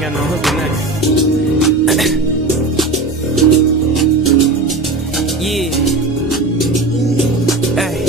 ain't got no yeah. Hey.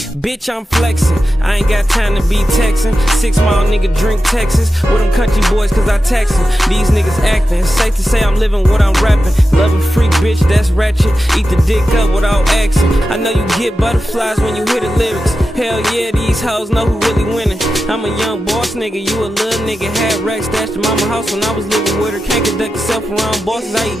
Bitch, I'm flexing. I ain't got time to be texting. Six mile nigga drink Texas with them country boys, cause I texting. These niggas acting. Safe to say I'm living what I'm rapping. Loving freak bitch, that's ratchet. Eat the dick up without asking. I know you get butterflies when you hear the lyrics. Hell yeah, these hoes know who really winning. I'm a young boss nigga, you a little nigga. Had racks stashed in mama house when I was living with her. Can't conduct yourself around bosses, I eat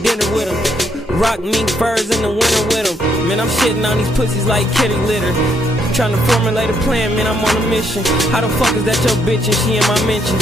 dinner with them. Rock mink furs in the winter with them. Man, I'm shitting on these pussies like kitty litter. Trying to formulate a plan, man, I'm on a mission. How the fuck is that your bitch and she in my mentions?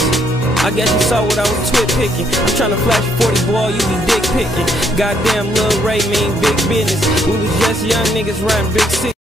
I guess you saw what I was twit picking. I'm trying to flash a 40 ball, you be dick picking. Goddamn, Lil Ray mean big business. We was just young niggas running big city.